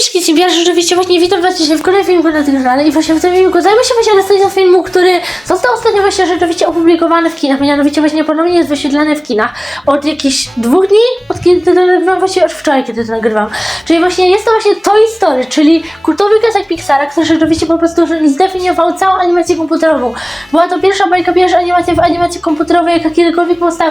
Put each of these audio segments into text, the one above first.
Miszki ja rzeczywiście właśnie witam was dzisiaj w kolejnym filmiku na tym kanale i właśnie w tym filmiku zajmę się właśnie recenzją filmu, który został ostatnio właśnie rzeczywiście opublikowany w kinach, mianowicie właśnie ponownie jest wyświetlany w kinach od jakichś dwóch dni, od kiedy to nagrywam, właśnie od wczoraj, kiedy to nagrywam. Czyli właśnie jest to właśnie Toy Story, czyli kultowy kazak Pixara, który rzeczywiście po prostu zdefiniował całą animację komputerową. Była to pierwsza bajka, pierwsza animacja w animacji komputerowej, jaka kiedykolwiek powstała,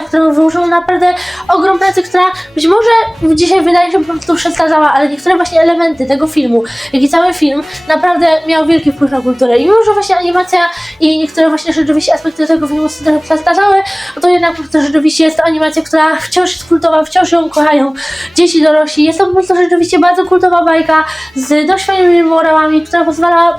którą wyłożyło naprawdę ogrom pracy, która być może dzisiaj wydaje się po prostu przestarzała, ale niektóre właśnie elementy tego filmu, jak i cały film, naprawdę miał wielki wpływ na kulturę. I mimo, że właśnie animacja i niektóre właśnie rzeczywiście aspekty tego filmu są trochę przestarzały, to jednak prostu rzeczywiście jest to animacja, która wciąż jest kultowa, wciąż ją kochają dzieci, dorośli. Jest to po prostu rzeczywiście bardzo kultowa bajka z dość fajnymi morałami, która pozwala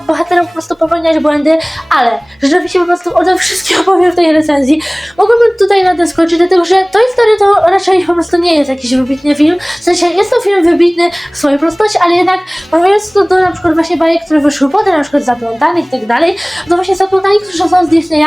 bohaterom po prostu popełniać błędy, ale rzeczywiście po prostu o tym wszystkim opowiem w tej recenzji. Mogłabym tutaj na tym skończyć, dlatego że Toy Story to raczej po prostu nie jest jakiś wybitny film. W sensie jest to film wybitny w swojej prostocie, ale jednak porównując to do na przykład właśnie bajek, które wyszły potem, na przykład Zaplątanych i tak dalej, to właśnie Zaplątani, którzy są z Disneya,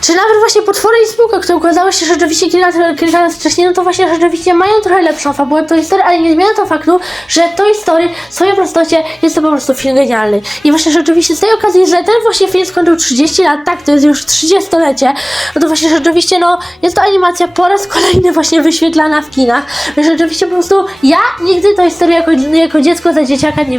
czy nawet właśnie potwory i spółka, które ukazały się rzeczywiście kilka, kilka lat wcześniej, no to właśnie rzeczywiście mają trochę lepszą fabułę Toy Story, ale nie zmienia to faktu, że Toy Story w swojej prostocie jest to po prostu film genialny. I właśnie rzeczywiście z tej okazji, że ten właśnie film skończył 30 lat, tak, to jest już 30-lecie, no to właśnie rzeczywiście, no, jest to animacja po raz kolejny właśnie wyświetlana w kinach. Więc rzeczywiście po prostu ja nigdy Toy Story jako, jako dziecko za dzieciaka nie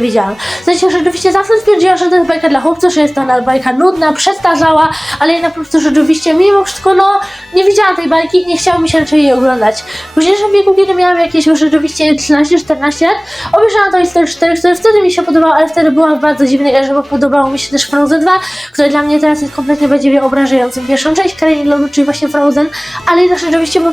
widziałam. W sensie rzeczywiście zawsze stwierdziłam, że to jest bajka dla chłopców, że jest to bajka nudna, przestarzała, ale jednak po prostu rzeczywiście mimo wszystko, no, nie widziałam tej bajki nie chciało mi się raczej jej oglądać. W późniejszym wieku, kiedy miałam jakieś już rzeczywiście 13-14 lat, obejrzałam Toy Story 4, które wtedy mi się podobało, ale wtedy byłam w bardzo dziwnej erze, bo podobało mi się też Frozen 2, które dla mnie teraz jest kompletnie badziewie obrażającym. Pierwszą część Krainy Lodu, czyli właśnie Frozen, ale też rzeczywiście po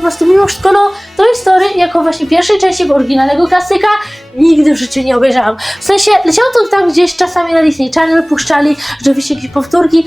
prostu mimo wszystko, no, Toy Story jako właśnie pierwszej części oryginalnego klasyka nigdy w życiu nie obejrzałam. W sensie leciało to tam gdzieś czasami na Disney Channel, puszczali rzeczywiście jakieś powtórki,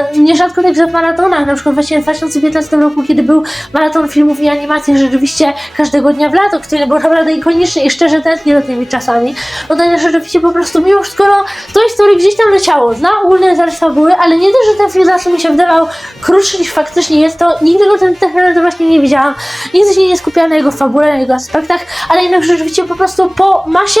nierzadko także w maratonach, na przykład właśnie w 2015 roku, kiedy był maraton filmów i animacji rzeczywiście każdego dnia w lato, który był naprawdę ikoniczny i szczerze tęsknię za tymi czasami, no to rzeczywiście po prostu mimo wszystko no, Toy Story gdzieś tam leciało, zna ogólne zarys fabuły, ale nie dość, że ten film zawsze mi się wydawał krótszy niż faktycznie jest to, nigdy go ten technologii właśnie nie widziałam, nigdy się nie skupiałam na jego fabule, na jego aspektach, ale jednak rzeczywiście po prostu po masie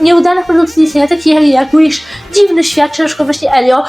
nieudanych produkcji Disneya, takich jak Wish, Dziwny Świat, czy właśnie Elio,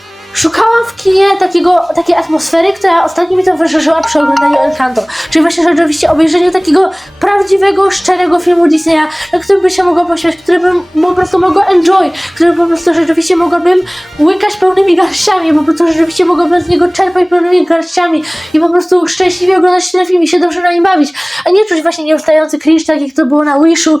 Szukałam w kinie takiego, takiej atmosfery, która ostatnio mi towarzyszyła przy oglądaniu Encanto. Czyli właśnie rzeczywiście obejrzeniu takiego prawdziwego, szczerego filmu Disneya, na którym by się mogła pośmiać, który bym po prostu mogła enjoy, który po prostu rzeczywiście mogłabym łykać pełnymi garściami, po prostu rzeczywiście mogłabym z niego czerpać pełnymi garściami i po prostu szczęśliwie oglądać ten film i się dobrze na nim bawić, a nie czuć właśnie nieustający cringe, tak jak to było na Wishu,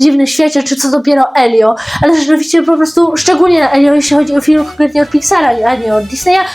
Dziwnym Świecie, czy co dopiero Elio, ale rzeczywiście po prostu szczególnie na Elio, jeśli chodzi o film konkretnie od Pixara, a nie od Disneya,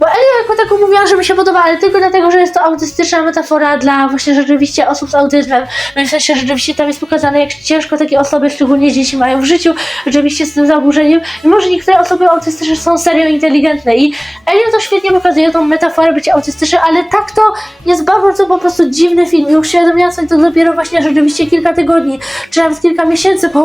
bo Elio jako taką mówiłam, że mi się podoba, ale tylko dlatego, że jest to autystyczna metafora dla właśnie rzeczywiście osób z autyzmem. No w sensie rzeczywiście tam jest pokazane, jak ciężko takie osoby, szczególnie dzieci, mają w życiu, rzeczywiście z tym zaburzeniem. I może niektóre osoby autystyczne są serio inteligentne i Elio to świetnie pokazuje tą metaforę bycia autystycznym, ale tak to jest bardzo po prostu dziwny film i uświadomiłam sobie to dopiero właśnie rzeczywiście kilka tygodni, czy nawet kilka miesięcy po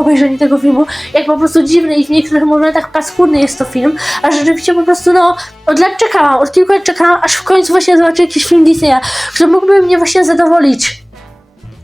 obejrzeniu tego filmu, jak po prostu dziwny i w niektórych momentach paskudny jest to film, a rzeczywiście po prostu no, od lat czekałam, od kilku lat czekałam, aż w końcu właśnie zobaczę jakiś film Disneya, który mógłby mnie właśnie zadowolić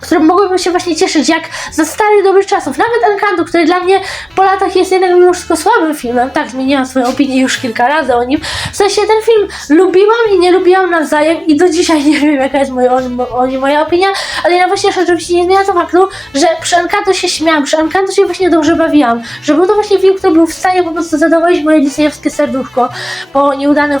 którym mogłabym się właśnie cieszyć, jak za starych dobrych czasów. Nawet Encanto, który dla mnie po latach jest jednak mimo wszystko słabym filmem. Tak, zmieniłam swoją opinię już kilka razy o nim. W sensie ten film lubiłam i nie lubiłam nawzajem i do dzisiaj nie wiem, jaka jest moja, o, nim- moja opinia, ale ja właśnie rzeczywiście nie zmienia to faktu, że przy Encanto się śmiałam, przy Encanto się właśnie dobrze bawiłam, że był to właśnie film, który był w stanie po prostu zadowolić moje disneyowskie serduszko po nieudanym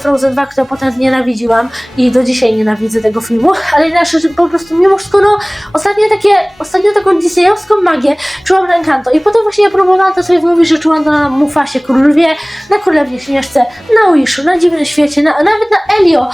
Frozen 2, które potem znienawidziłam i do dzisiaj nienawidzę tego filmu, ale że po prostu mimo wszystko no ostatnio takie, ostatnio taką disneyowską magię czułam na Encanto i potem właśnie ja próbowałam to sobie wmówić, że czułam to na Mufasie, Król Lwie, na Królewnie Śnieżce, na Wishu, na Dziwnym Świecie, na, nawet na Elio,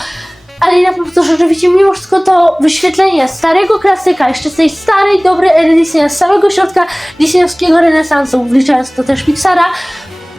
ale ja po prostu rzeczywiście mimo wszystko to wyświetlenie starego klasyka, jeszcze z tej starej, dobrej ery Disneya, z samego środka disneyowskiego renesansu, wliczając to też Pixara,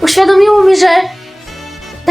uświadomiło mi, że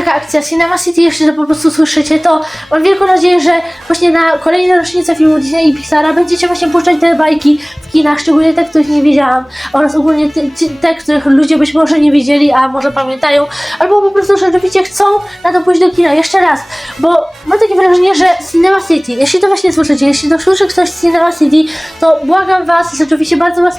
taka akcja Cinema City, jeśli to po prostu słyszycie, to mam wielką nadzieję, że właśnie na kolejne rocznice filmu Disney i Pixara będziecie właśnie puszczać te bajki w kinach, szczególnie te, których nie wiedziałam, oraz ogólnie te, te, których ludzie być może nie widzieli, a może pamiętają, albo po prostu rzeczywiście chcą na to pójść do kina jeszcze raz, bo mam takie wrażenie, że Cinema City, jeśli to właśnie słyszycie, jeśli to słyszy ktoś z Cinema City, to błagam was, rzeczywiście bardzo was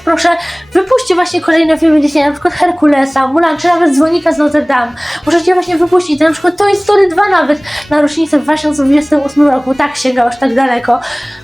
proszę, wypuśćcie właśnie kolejne filmy Disney, na przykład Herkulesa, Mulan, czy nawet Dzwonika z Notre Dame. Możecie właśnie wypuścić, na przykład Toy Story 2 nawet na rocznicę w 2028 roku, tak sięga aż tak daleko,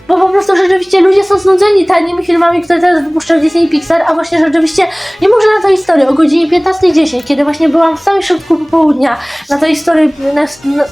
bo po prostu rzeczywiście ludzie są znudzeni tanimi filmami, które teraz wypuszcza Disney i Pixar, a właśnie rzeczywiście nie można na tej historii o godzinie 15.10, kiedy właśnie byłam w samym środku popołudnia na tej historii, na,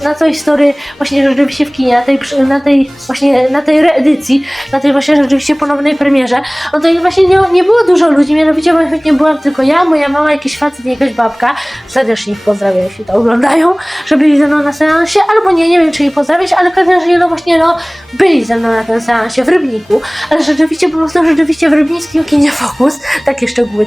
na, tej historii właśnie rzeczywiście w kinie, na tej, na tej właśnie, na tej reedycji, na tej właśnie rzeczywiście ponownej premierze, no to właśnie nie, nie było dużo ludzi, mianowicie nie byłam tylko ja, moja mama, jakiś facet jakaś babka, serdecznie ich pozdrawiam, jeśli to oglądają, że byli ze mną na seansie, albo nie, nie wiem czy ich pozdrawiać, ale każdym razie no właśnie no byli ze mną na tym seansie w Rybniku, ale rzeczywiście po prostu rzeczywiście w rybnickim kinie Focus, takie szczegóły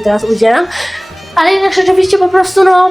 teraz udzielam, ale jednak rzeczywiście po prostu no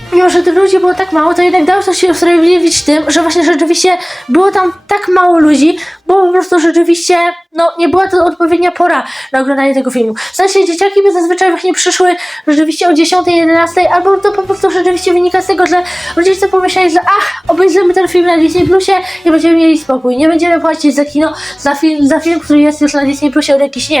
mimo że tych ludzi było tak mało, to jednak dało to się usprawiedliwić tym, że właśnie rzeczywiście było tam tak mało ludzi, bo po prostu rzeczywiście, no, nie była to odpowiednia pora na oglądanie tego filmu. W sensie dzieciaki by zazwyczaj właśnie przyszły rzeczywiście o 10, 11, albo to po prostu rzeczywiście wynika z tego, że rodzice pomyśleli, że ach, obejrzymy ten film na Disney Plusie i będziemy mieli spokój. Nie będziemy płacić za kino, za film, za film który jest już na Disney Plusie od jakichś, nie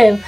wiem,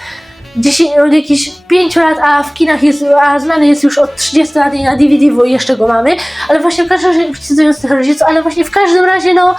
10, od jakichś 5 lat, a w kinach jest, a znany jest już od 30 lat i na DVD, bo jeszcze go mamy, ale właśnie w każdym razie, cytując tych rodziców, ale właśnie w każdym razie, no,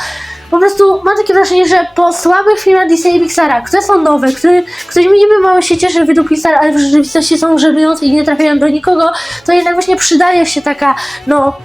po prostu mam takie wrażenie, że po słabych filmach Disney i Pixara, które są nowe, które, którymi niby mało się cieszę według Pixar, ale w rzeczywistości są żenujące i nie trafiają do nikogo, to jednak właśnie przydaje się taka, no,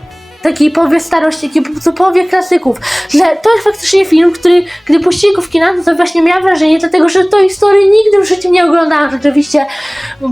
taki powie starości, taki po powie klasyków, że to jest faktycznie film, który, gdy puścili go w kinach, to właśnie miałam wrażenie, dlatego że tej historii nigdy w życiu nie oglądałam rzeczywiście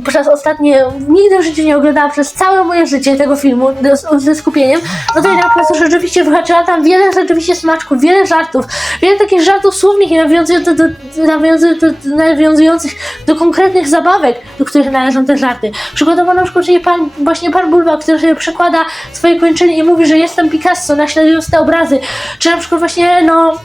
przez ostatnie, nigdy w życiu nie oglądałam przez całe moje życie tego filmu ze, skupieniem, no to po prostu rzeczywiście wyhaczyła tam wiele rzeczywiście smaczków, wiele żartów, wiele takich żartów słownych i nawiązujących do, nawiązujących do, nawiązujących do konkretnych zabawek, do których należą te żarty. Przykładowo na przykład, czyli pan, właśnie pan Bulba, który sobie przekłada swoje kończyny i mówi, że jestem Picasso, naśladując te obrazy, czy na przykład właśnie, no,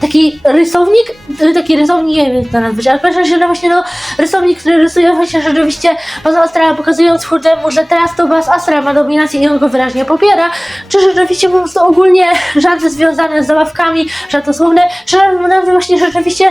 taki rysownik, y, taki rysownik, nie wiem jak to nazwać, ale każdym razie no właśnie no, rysownik, który rysuje właśnie rzeczywiście Buzz Astrala, pokazując chudemu, że teraz to Buzz Astral ma dominację i on go wyraźnie popiera, czy rzeczywiście po prostu ogólnie żarty związane z zabawkami, żartosłowne, czy nawet właśnie rzeczywiście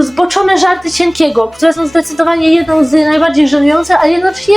zboczone żarty Cienkiego, które są zdecydowanie jedną z najbardziej żenujących, ale jednocześnie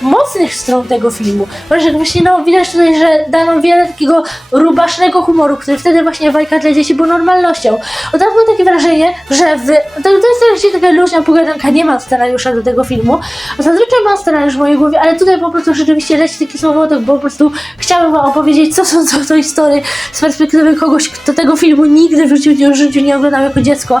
mocnych stron tego filmu. Właśnie, właśnie no, widać tutaj, że dano wiele takiego rubasznego humoru, który wtedy właśnie w bajkach dla dzieci był normalnością. Od razu mam takie wrażenie, że w, to, to jest właśnie taka luźna pogadanka, nie ma scenariusza do tego filmu. Zazwyczaj mam scenariusz w mojej głowie, ale tutaj po prostu rzeczywiście leci taki słowotok, bo po prostu chciałabym wam opowiedzieć, co są to, to historie z perspektywy kogoś, kto tego filmu nigdy w życiu, w życiu nie oglądał jako dziecko,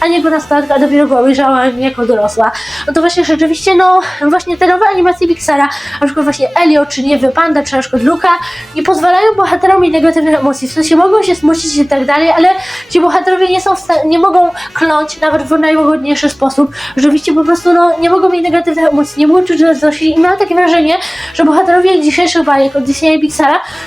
a nie jako nastolatka, dopiero go obejrzałem jako dorosła. No to właśnie rzeczywiście, no właśnie te nowe animacje Pixara, na przykład właśnie Elio, czy nie Panda, czy na przykład Luka, nie pozwalają bohaterom mieć negatywnych emocji. W sensie mogą się smucić i tak dalej, ale ci bohaterowie nie są nie mogą kląć nawet w najłagodniejszy sposób. Rzeczywiście po prostu no, nie mogą mieć negatywnych emocji, nie mogą czuć radości i mam takie wrażenie, że bohaterowie dzisiejszych bajek od Disneya i Pixara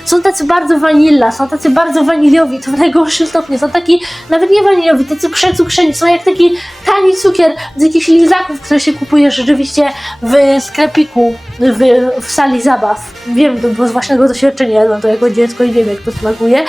są tacy bardzo vanilla, są tacy bardzo waniliowi, to w najgorszym stopniu, są taki nawet nie waniliowi, tacy przecukrzeni, są jak taki tani cukier z jakichś lizaków, które się kupuje rzeczywiście w sklepiku, w, w sali zabaw. Wiem to bo z własnego doświadczenia, no to jako dziecko i wiem jak to smakuje.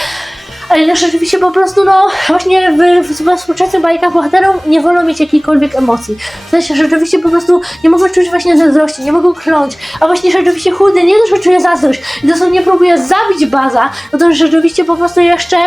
Ale no rzeczywiście po prostu, no właśnie w, w współczesnych bajkach bohaterom nie wolno mieć jakiejkolwiek emocji. W sensie rzeczywiście po prostu nie mogą czuć właśnie zazdrości, nie mogą kląć. A właśnie rzeczywiście chudy nie dość, że czuje zazdrość i dosłownie próbuje zabić Baza, no to rzeczywiście po prostu jeszcze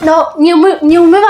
no, nie, umy, nie umywa,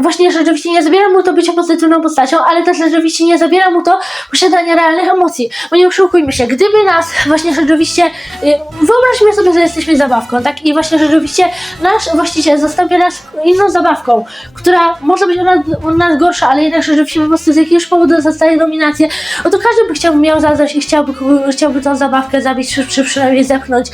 właśnie rzeczywiście nie zabiera mu to bycia pozytywną postacią, ale też rzeczywiście nie zabiera mu to posiadania realnych emocji. Bo nie oszukujmy się, gdyby nas właśnie rzeczywiście, y, wyobraźmy sobie, że jesteśmy zabawką, tak? I właśnie rzeczywiście nasz właściciel zastąpi nas inną zabawką, która może być od nas, gorsza, ale jednak rzeczywiście po prostu z jakiegoś powodu zostaje dominację, no to każdy by chciał, miał zazdrość i chciałby, chciałby tą zabawkę zabić, czy, czy przynajmniej zepchnąć,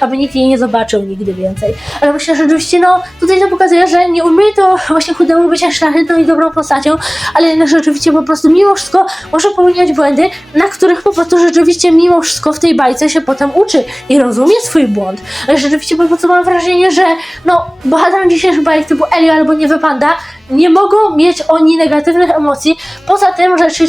aby nikt jej nie zobaczył nigdy więcej. Ale właśnie rzeczywiście, no, tutaj to pokazuje, że nie umie to właśnie chudemu samemu bycia szlachetną i dobrą postacią, ale jednak rzeczywiście po prostu mimo wszystko może popełniać błędy, na których po prostu rzeczywiście mimo wszystko w tej bajce się potem uczy i rozumie swój błąd. Rzeczywiście po prostu mam wrażenie, że no, bohaterom dzisiejszych bajek typu Elio albo Niewy Panda nie mogą mieć oni negatywnych emocji, poza tym, że czy,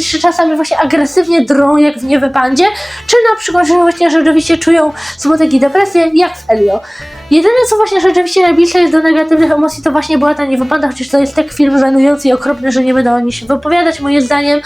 czy czasami właśnie agresywnie drą jak w Niewy Pandzie, czy na przykład, że właśnie rzeczywiście czują smutek i depresję jak w Elio. Jedyne co właśnie rzeczywiście najbliższe jest do negatywnych emocji to właśnie była ta niewypada, chociaż to jest tak film żenujący i okropny, że nie będę o nim się wypowiadać moim zdaniem.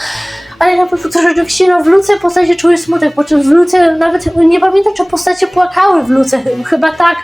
Ale na prostu to rzeczywiście no, w Luce postacie czuły smutek, po czym w Luce nawet nie pamiętam czy postacie płakały w Luce, chyba tak,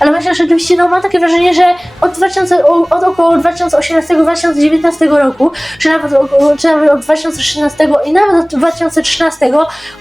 ale właśnie rzeczywiście no mam takie wrażenie, że od, 2000, o- od około 2018-2019 roku, czy nawet, czy nawet od 2013 i nawet od 2013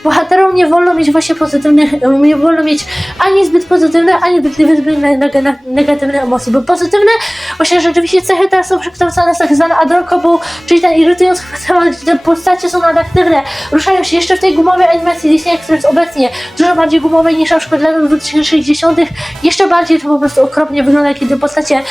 bohaterom nie wolno mieć właśnie pozytywnych, nie wolno mieć ani zbyt pozytywne, ani zbyt zbyt neg- negatywne emocje, bo pozytywne właśnie rzeczywiście cechy teraz są przekształcane w tak zwane adorkopą, czyli ten irytujący temat, gdzie te postacie są nadaktywne, ruszają się jeszcze w tej gumowej animacji Disney, która jest obecnie dużo bardziej gumowej niż na przykład latach 2060. Jeszcze bardziej to po prostu okropnie wygląda, kiedy postacie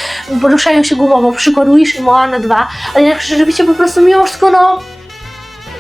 ruszają się gumowo, przykład Wish i Moana 2, ale jak rzeczywiście po prostu mimo wszystko no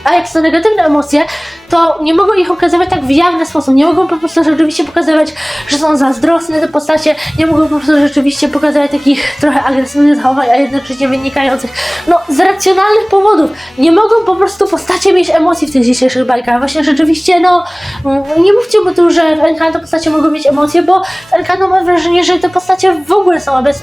a jak są negatywne emocje, to nie mogą ich okazywać tak w jawny sposób. Nie mogą po prostu rzeczywiście pokazywać, że są zazdrosne te postacie, nie mogą po prostu rzeczywiście pokazywać takich trochę agresywnych zachowań, a jednocześnie wynikających no, z racjonalnych powodów. Nie mogą po prostu postacie mieć emocji w tych dzisiejszych bajkach. Właśnie rzeczywiście, no, mm, nie mówcie mu tu, że w Encanto postacie mogą mieć emocje, bo w Encanto mam wrażenie, że te postacie w ogóle są bez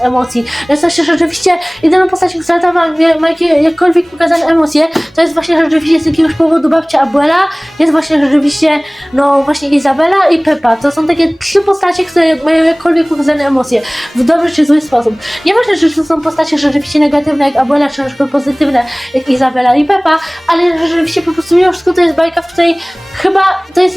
emocji. Właśnie rzeczywiście jedyną postacią, która tam ma, ma jakie- jakkolwiek pokazane emocje, to jest właśnie rzeczywiście z jakiegoś powodu babcia Abuela, jest właśnie rzeczywiście, no właśnie Izabela i Pepa. To są takie trzy postacie, które mają jakkolwiek pokazane emocje, w dobry czy zły sposób. Nieważne, że to są postacie rzeczywiście negatywne jak Abuela, czy na pozytywne jak Izabela i Pepa, ale rzeczywiście po prostu mimo wszystko to jest bajka, w której chyba to jest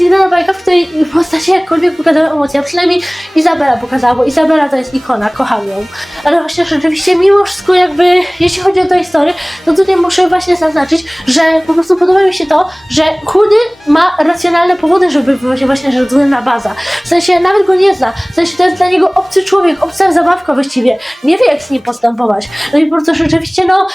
jedyna bajka, w której postacie jakkolwiek pokazały emocje, a przynajmniej Izabela pokazała, bo Izabela to jest ikona, kocham ją. Ale właśnie rzeczywiście mimo wszystko jakby, jeśli chodzi o tę historię, to tutaj muszę właśnie zaznaczyć, że po prostu podoba mi się to, że chudy ma racjonalne powody, żeby być właśnie złym baza. W sensie nawet go nie zna. W sensie to jest dla niego obcy człowiek, obca zabawka właściwie. Nie wie jak z nim postępować. No i po prostu rzeczywiście, no,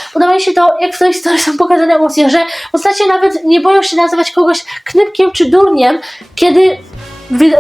podoba mi się to, jak w tej historii są pokazane emocje, że postacie nawet nie boją się nazywać kogoś knypkiem czy durniem, kiedy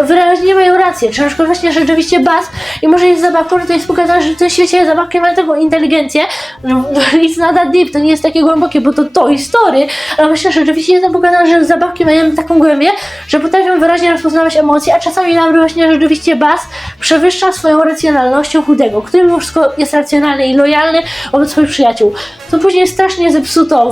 wyraźnie mają rację. Przykład właśnie rzeczywiście Bas i może jest zabawką, że to jest pokazane, że w tym świecie zabawki mają taką inteligencję, no, it's not that deep, to nie jest takie głębokie, bo to to story, ale właśnie rzeczywiście jest pokazane, że zabawki mają taką głębię, że potrafią wyraźnie rozpoznawać emocje, a czasami nawet właśnie rzeczywiście Bas przewyższa swoją racjonalnością chudego, który mimo wszystko jest racjonalny i lojalny wobec swoich przyjaciół. To później strasznie zepsuto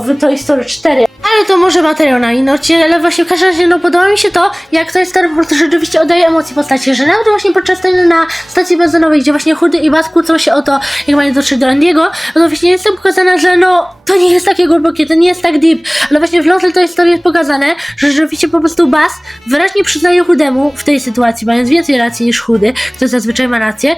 w Toy Story 4, ale to może materiał na inny odcinek, ale właśnie w każdym razie no podoba mi się to, jak to jest prostu rzeczywiście oddaje emocje postaci, że nawet właśnie podczas sceny na stacji benzynowej, gdzie właśnie Chudy i Bas kłócą się o to, jak mają dotrzeć do Andiego, no to właśnie jest tam pokazane, że no to nie jest takie głębokie, to nie jest tak deep, ale właśnie w Lotle to historii jest pokazane, że rzeczywiście po prostu Bas wyraźnie przyznaje Chudemu w tej sytuacji, mając więcej racji niż Chudy, który zazwyczaj ma rację,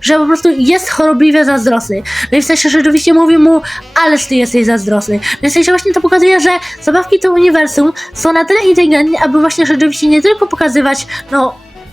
że po prostu jest chorobliwie zazdrosny. No i w sensie rzeczywiście mówi mu, ależ ty jesteś zazdrosny. No i w sensie właśnie to pokazuje, że zabawki to uniwersum są na tyle inteligentne, aby właśnie rzeczywiście nie tylko pokazywać, no,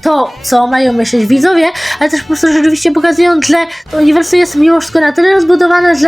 to, co mają myśleć widzowie, ale też po prostu rzeczywiście pokazują, że to uniwersum jest mimo wszystko na tyle rozbudowane, że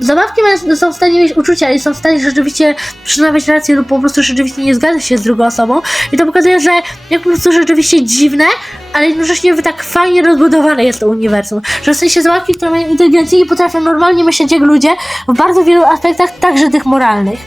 zabawki są w stanie mieć uczucia i są w stanie rzeczywiście przyznawać rację lub po prostu rzeczywiście nie zgadzać się z drugą osobą. I to pokazuje, że jak po prostu rzeczywiście dziwne, ale jednocześnie tak fajnie rozbudowane jest to uniwersum. Że w sensie zabawki, które mają inteligencję i potrafią normalnie myśleć jak ludzie w bardzo wielu aspektach, także tych moralnych.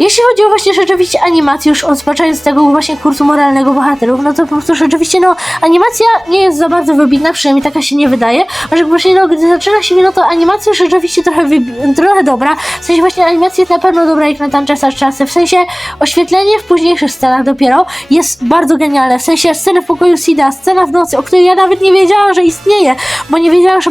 Jeśli chodzi o właśnie rzeczywiście animację, już rozpoczynając z tego właśnie kursu moralnego bohaterów, no to po prostu rzeczywiście no animacja nie jest za bardzo wybitna, przynajmniej taka się nie wydaje, a że właśnie no gdy zaczyna się, no to animacja już rzeczywiście trochę, trochę dobra, w sensie właśnie animacja jest na pewno dobra jak na tamte czasy, w sensie oświetlenie w późniejszych scenach dopiero jest bardzo genialne, w sensie sceny w pokoju Sida, scena w nocy, o której ja nawet nie wiedziałam, że istnieje, bo nie wiedziałam, że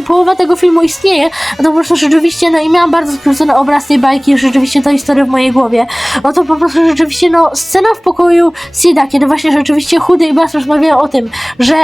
połowa tego filmu istnieje, a to po prostu rzeczywiście, no i miałam bardzo skrócony obraz tej bajki, rzeczywiście to historia w mojej głowie, no to po prostu rzeczywiście, no, scena w pokoju Sida, kiedy właśnie rzeczywiście Chudy i Bas rozmawiają o tym, że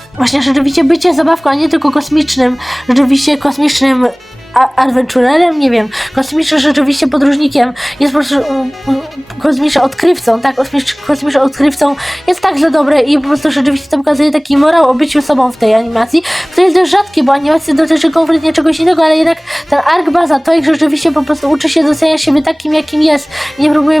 właśnie rzeczywiście bycie zabawką, a nie tylko kosmicznym, rzeczywiście kosmicznym a- adventurerem, nie wiem, kosmicznym rzeczywiście podróżnikiem, jest po prostu um, um, kosmicznym odkrywcą, tak, kosmicz- kosmicznym odkrywcą jest także dobre i po prostu rzeczywiście to pokazuje taki morał o byciu sobą w tej animacji, który jest dość rzadki, bo animacja dotyczy konkretnie czegoś innego, ale jednak ten ark baza, to ich rzeczywiście po prostu uczy się doceniać siebie takim, jakim jest, nie próbuje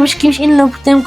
być kimś innym, tym,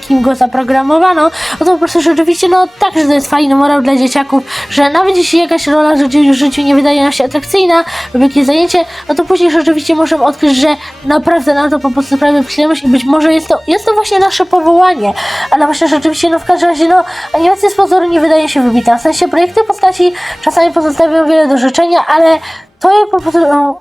kim go zaprogramowano, no to po prostu rzeczywiście, no tak, że to jest fajny morał dla dzieciaków, że nawet jeśli jakaś rola w życiu, nie wydaje nam się atrakcyjna lub jakieś zajęcie, no to później rzeczywiście możemy odkryć, że naprawdę nam to po prostu sprawia przyjemność i być może jest to, jest to właśnie nasze powołanie, ale właśnie rzeczywiście, no w każdym razie, no animacja z pozoru nie wydaje się wybitna, w sensie projekty postaci czasami pozostawiają wiele do życzenia, ale to jak po prostu, no,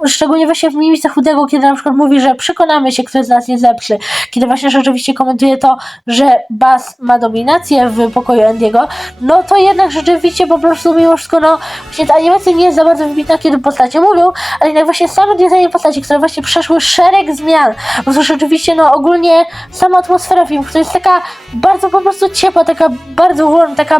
szczególnie właśnie w mimice chudego, kiedy na przykład mówi, że przekonamy się, kto z nas jest lepszy, kiedy właśnie rzeczywiście komentuje to, że Bas ma dominację w pokoju Andiego, no to jednak rzeczywiście po prostu mimo wszystko, no właśnie ta animacja nie jest za bardzo wybitna, kiedy postacie mówią, ale jednak właśnie same designy postaci, które właśnie przeszły szereg zmian, bo to rzeczywiście, no ogólnie sama atmosfera filmu, to jest taka bardzo po prostu ciepła, taka bardzo warm, taka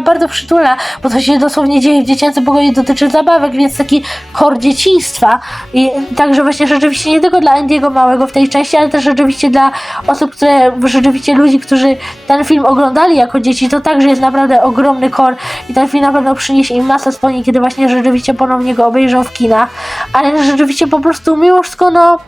bardzo przytulna, bo to się dosłownie dzieje w dziecięcym pokoju, dotyczy zabawek, więc taki kor dzieciństwa. I także właśnie rzeczywiście nie tylko dla Andiego Małego w tej części, ale też rzeczywiście dla osób, które, rzeczywiście ludzi, którzy ten film oglądali jako dzieci, to także jest naprawdę ogromny kor i ten film na pewno przyniesie im masę wspomnień, kiedy właśnie rzeczywiście ponownie go obejrzą w kinach, ale rzeczywiście po prostu mimo wszystko no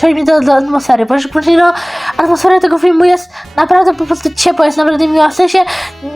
Chodzi mi do, do atmosfery, później no, atmosfera tego filmu jest naprawdę po prostu ciepła, jest naprawdę miła, w sensie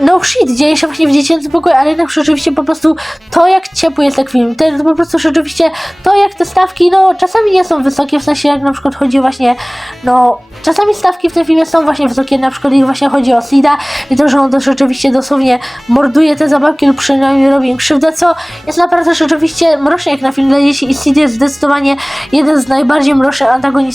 no shit, dzieje się właśnie w dziecięcym pokoju, ale jednak rzeczywiście po prostu to jak ciepły jest ten film, to, to po prostu rzeczywiście to jak te stawki, no czasami nie są wysokie, w sensie jak na przykład chodzi właśnie, no czasami stawki w tym filmie są właśnie wysokie, na przykład jeśli właśnie chodzi o Sida i to, że on to rzeczywiście dosłownie morduje te zabawki lub przynajmniej robi im krzywdę, co jest naprawdę rzeczywiście mroczne jak na film dla dzieci i Sid jest zdecydowanie jeden z najbardziej mrocznych antagonistów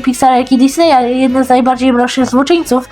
Pixara, jak i Disneya, jeden z najbardziej mrocznych złoczyńców,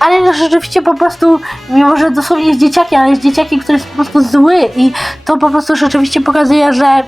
ale no rzeczywiście po prostu, mimo że dosłownie jest dzieciakiem, ale jest dzieciakiem, który jest po prostu zły i to po prostu rzeczywiście pokazuje, że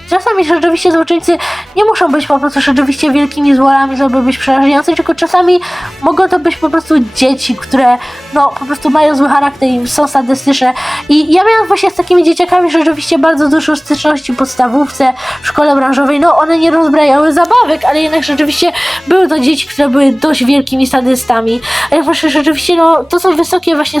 czasami rzeczywiście złoczyńcy nie muszą być po prostu rzeczywiście wielkimi złolami, żeby być przerażający, tylko czasami mogą to być po prostu dzieci, które no po prostu mają zły charakter i są sadystyczne. I ja miałam właśnie z takimi dzieciakami rzeczywiście bardzo dużo styczności w podstawówce, w szkole branżowej. No one nie rozbrajały zabawek, ale jednak rzeczywiście były to dzieci, które były dość wielkimi sadystami. Ale właśnie rzeczywiście no to są wysokie właśnie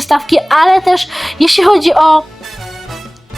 stawki, ale też jeśli chodzi o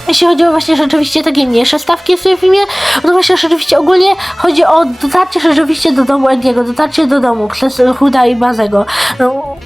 jeśli chodzi o właśnie rzeczywiście takie mniejsze stawki w tym filmie, no właśnie rzeczywiście ogólnie chodzi o dotarcie rzeczywiście do domu Ediego, dotarcie do domu przez Chuda i Bazego. No,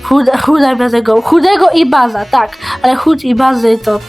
chuda, i Bazego. Chudego i Baza, tak, ale Chud i Bazy to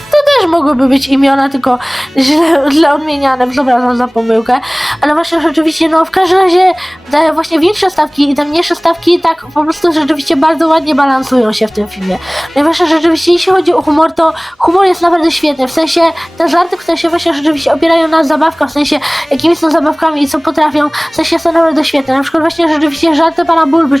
to też mogłyby być imiona, tylko źle, źle odmieniane, przepraszam za pomyłkę. Ale właśnie rzeczywiście, no w każdym razie te właśnie większe stawki i te mniejsze stawki tak po prostu rzeczywiście bardzo ładnie balansują się w tym filmie. No i właśnie rzeczywiście, jeśli chodzi o humor, to humor jest naprawdę świetny, w sensie te żarty, które się właśnie rzeczywiście opierają na zabawkach, w sensie jakimi są zabawkami i co potrafią, w sensie są naprawdę świetne. Na przykład właśnie rzeczywiście żarty pana Bulby,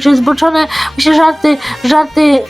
czyli zboczone właśnie żarty, żarty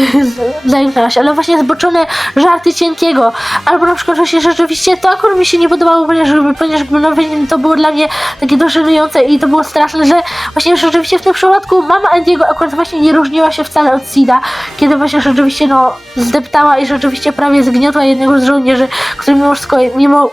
zajęłaś, ale właśnie zboczone żarty cienkiego. Albo na przykład właśnie rzeczywiście to akurat mi się nie podobało, ponieważ, ponieważ no, to było dla mnie takie dość żenujące i to było straszne, że właśnie rzeczywiście w tym przypadku mama Andiego akurat właśnie nie różniła się wcale od Sida, kiedy właśnie rzeczywiście no zdeptała i rzeczywiście prawie zgniotła jednego z żołnierzy, który mimo wszystko, mimo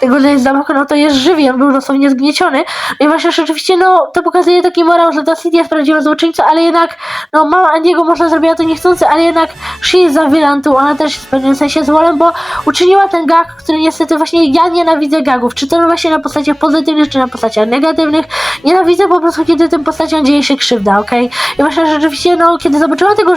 tego, że jest zamach, no to jest żywy, on był dosłownie zgnieciony. I właśnie rzeczywiście, no, to pokazuje taki morał, że City jest prawdziwa złoczyńca, ale jednak, no, mama Andiego można zrobiła to niechcący, ale jednak she jest za Villantu, ona też jest w pewnym sensie złolem, bo uczyniła ten gag, który niestety właśnie ja nienawidzę gagów, czy to właśnie na postaciach pozytywnych, czy na postaciach negatywnych. Nienawidzę po prostu, kiedy tym postaciom dzieje się krzywda, okej? I właśnie rzeczywiście, no, kiedy zobaczyłam tego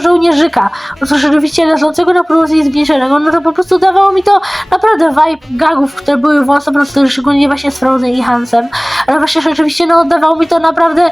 żołnierzyka, no to rzeczywiście leżącego na próbie zgniecionego, no to po prostu dawało mi to naprawdę vibe gagów, które były w prostu szczególnie właśnie z Frozen i Hansem, ale właśnie rzeczywiście no dawało mi to naprawdę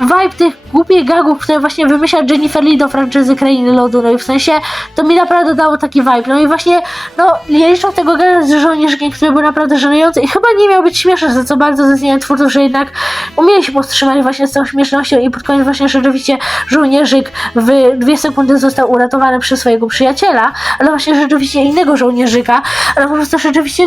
vibe tych głupich gagów, które właśnie wymyśla Jennifer Lee do franczyzy Krainy Lodu, no i w sensie to mi naprawdę dało taki vibe, no i właśnie, no liczą tego gaga z żołnierzkiem, który był naprawdę żenujący i chyba nie miał być śmieszny, za co bardzo doceniam twórców, że jednak umieli się powstrzymać właśnie z tą śmiesznością i pod koniec właśnie rzeczywiście żołnierzyk w dwie sekundy został uratowany przez swojego przyjaciela, ale właśnie rzeczywiście innego żołnierzyka, ale po prostu rzeczywiście,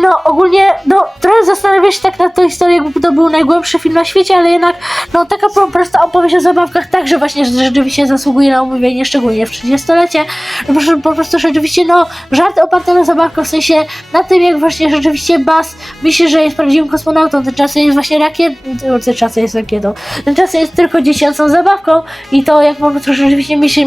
no ogólnie, no trochę zastanawiam się tak nad tą historią, jakby to był najgłębszy film na świecie, ale jednak, no taka po prostu opowieść o zabawkach także właśnie rzeczywiście zasługuje na omówienie, szczególnie w 30-lecie. No, po prostu- rzeczywiście, no, żart oparty na zabawkach, w sensie na tym, jak właśnie rzeczywiście Bas myśli, że jest prawdziwym kosmonautą, tymczasem jest właśnie rakietą, tymczasem jest rakietą, tymczasem jest tylko dziecięcą zabawką i to jak po prostu rzeczywiście myśli,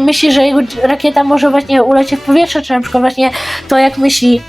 myśli że jego rakieta może właśnie ulecieć w powietrze, czy na przykład właśnie to jak myśli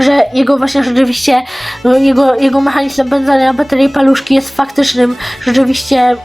że jego właśnie rzeczywiście, no, jego, jego mechanizm napędzania baterii paluszki jest faktycznym, rzeczywiście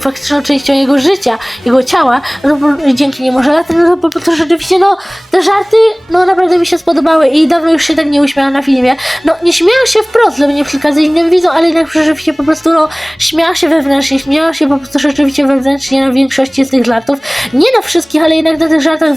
faktyczną częścią jego życia, jego ciała, no dzięki niemu może latać, no po prostu rzeczywiście, no, te żarty, no naprawdę mi się spodobały i dawno już się tak nie uśmiałam na filmie. No, nie śmiałam się wprost, żeby nie przeszkadzać innym widzom, ale jednak rzeczywiście po prostu, no, śmiałam się wewnętrznie, śmiałam się po prostu rzeczywiście wewnętrznie na większości z tych żartów. Nie na wszystkich, ale jednak na tych żartach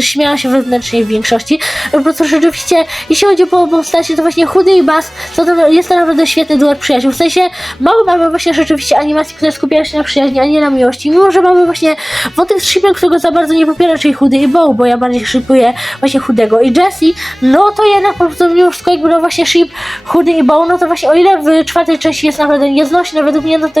śmiałam się wewnętrznie w większości. No, po prostu rzeczywiście, jeśli chodzi o postacie, to właśnie Chudy i Bas, to, to jest to naprawdę świetny duet przyjaciół. W sensie, mało mamy właśnie rzeczywiście animacji, które skupiają się na przyjaźni, a nie na miłości. Mimo, że mamy właśnie wątek z Shipem, którego za bardzo nie popiera, czyli Chudy i Bow, bo ja bardziej szypuję właśnie Chudego i Jessie, no to jednak po prostu mimo wszystko jakby no właśnie Ship, Chudy i Bow, no to właśnie o ile w czwartej części jest naprawdę nieznośny, według mnie, no to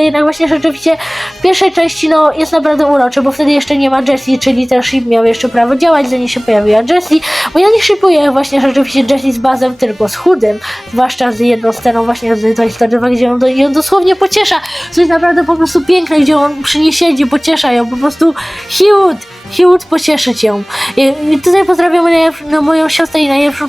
jednak właśnie rzeczywiście w pierwszej części no jest naprawdę uroczy, bo wtedy jeszcze nie ma Jessie, czyli ten Ship miał jeszcze prawo działać, zanim się pojawiła Jessie, bo ja nie szypuję właśnie rzeczywiście Jessie z Bazem, tylko z Chudym, zwłaszcza z jedną sceną właśnie z Toy Story 2, gdzie on, on dosłownie pociesza, co jest naprawdę po prostu piękne, gdzie on przy niej siedzi, pociesza ją, po prostu Hugh, Hugh pocieszyć ją. I, tutaj pozdrawiam no, moją siostrę i najlepszą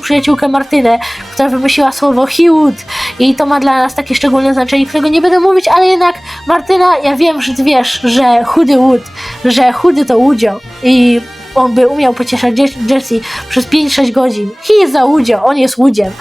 przyjaciółkę Martynę, która wymyśliła słowo Hugh i to ma dla nas takie szczególne znaczenie, którego nie będę mówić, ale jednak Martyna, ja wiem, że ty wiesz, że chudy łód, że chudy to łudzio i on by umiał pocieszać Jess- Jessie przez 5-6 godzin. He is za łudzio, on jest łudziem.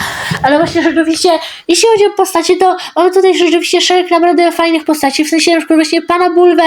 Ale właśnie rzeczywiście, jeśli chodzi o postacie, to mamy tutaj rzeczywiście szereg naprawdę fajnych postaci, w sensie na przykład właśnie Pana Bulwę,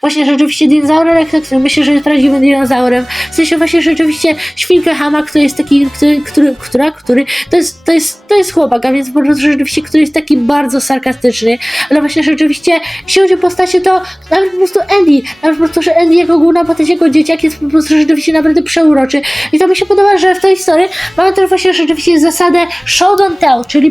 właśnie rzeczywiście dinozaura Rexa, który myślę, że jest prawdziwym dinozaurem, w sensie właśnie rzeczywiście Świnkę Hama, który jest taki, który, który, która, który, to jest, to jest, to jest chłopak, a więc po prostu rzeczywiście, który jest taki bardzo sarkastyczny, ale właśnie rzeczywiście, jeśli chodzi o postacie, to nawet po prostu Andy, nawet po prostu, że Andy jako główna postać, jako dzieciak jest po prostu rzeczywiście naprawdę przeuroczy. I to mi się podoba, że w tej historii mamy też właśnie rzeczywiście zasadę show don't tell, czyli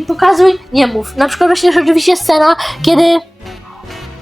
pokazuj, nie mów. Na przykład właśnie rzeczywiście scena, kiedy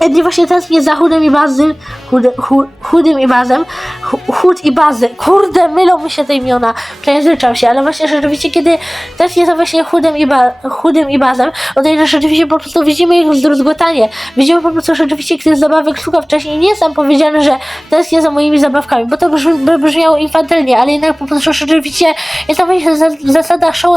Eddie właśnie tęsknię za chudym i bazym, chudy, chu, chudym i bazem, Ch- chud i bazy, kurde, mylą mi się te imiona, przejęzyczam się, ale właśnie rzeczywiście, kiedy tęsknię za właśnie chudym i, ba, chudym i bazem, no to rzeczywiście po prostu widzimy ich zdruzgotanie, widzimy po prostu rzeczywiście, kiedy zabawek szuka wcześniej, nie jest tam powiedziane, że tęsknię za moimi zabawkami, bo to brzmi, brzmiało infantylnie, ale jednak po prostu rzeczywiście jest tam właśnie za- zasada show,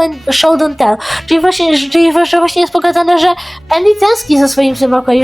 and, show don't tell, czyli właśnie, że- czyli że właśnie jest pokazane, że Andy tęskni za swoim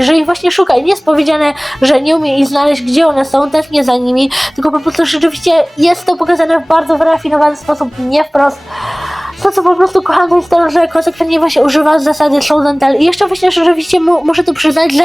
że ich właśnie szuka i nie jest powiedziane, że nie umie ich znaleźć, gdzie one są, tęsknię za nimi, tylko po prostu rzeczywiście jest to pokazane w bardzo wyrafinowany sposób, nie wprost. To, co po prostu kocham, to jest to, że konsekwentnie właśnie używa zasady show don't tell. I jeszcze właśnie rzeczywiście mu, muszę tu przyznać, że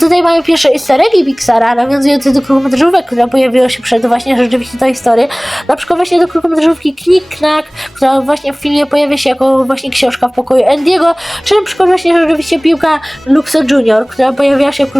tutaj mamy pierwsze easter Pixara, nawiązujące do krótkometrażówek, która pojawiła się przed właśnie rzeczywiście tej historii. Na przykład właśnie do krótkometrażówki Knick Knack, która właśnie w filmie pojawia się jako właśnie książka w pokoju Andiego, czy na przykład właśnie rzeczywiście piłka Luxo Junior, która pojawiała się w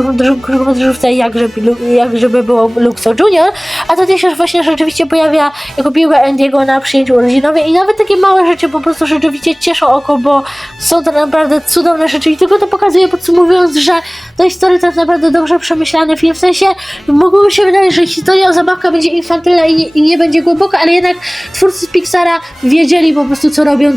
krótkometrażówce jak żeby, jak żeby było Luxo Junior, a tutaj się właśnie rzeczywiście pojawia jako piłka Andiego na przyjęciu urodzinowe i nawet takie małe rzeczy po prostu rzeczywiście cieszą oko, bo są to naprawdę cudowne rzeczy i tylko to pokazuje podsumowując, że to historia to jest naprawdę dobrze przemyślany film, w sensie mogłoby się wydawać, że historia o zabawkach będzie infantylna i nie, i nie będzie głęboka, ale jednak twórcy z Pixara wiedzieli po prostu co robią,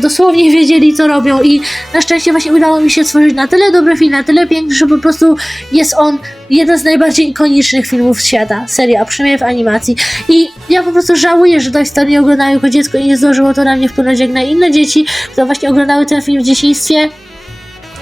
dosłownie wiedzieli co robią i na szczęście właśnie udało mi się stworzyć na tyle dobry film, na tyle piękny, że po prostu jest on jeden z najbardziej ikonicznych filmów świata, seria, a przynajmniej w animacji. I ja po prostu żałuję, że to historię nie oglądałem jako dziecko i nie zdążyło to na mnie wpłynąć jak na inne dzieci, które właśnie oglądały ten film w dzieciństwie.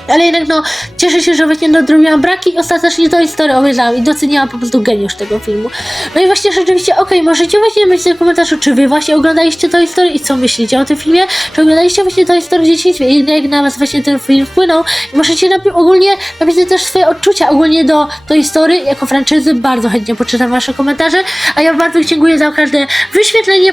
Ale jednak no, cieszę się, że właśnie nadrobiłam braki i ostatecznie tą historię obejrzałam i doceniałam po prostu geniusz tego filmu. No i właśnie rzeczywiście, okej, możecie właśnie napisać w komentarzu, czy wy właśnie oglądaliście tę historię i co myślicie o tym filmie, czy oglądaliście właśnie tę historię w dzieciństwie? I jak na was właśnie ten film wpłynął. I możecie napi- ogólnie napisać też swoje odczucia ogólnie do tej historii jako franczyzy, bardzo chętnie poczytam wasze komentarze, a ja bardzo dziękuję za każde wyświetlenie,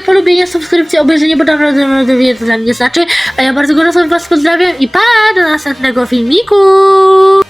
polubienie, subskrypcję, obejrzenie, bo naprawdę, naprawdę wiele to dla mnie znaczy, a ja bardzo gorąco was pozdrawiam i pa, do następnego filmiku!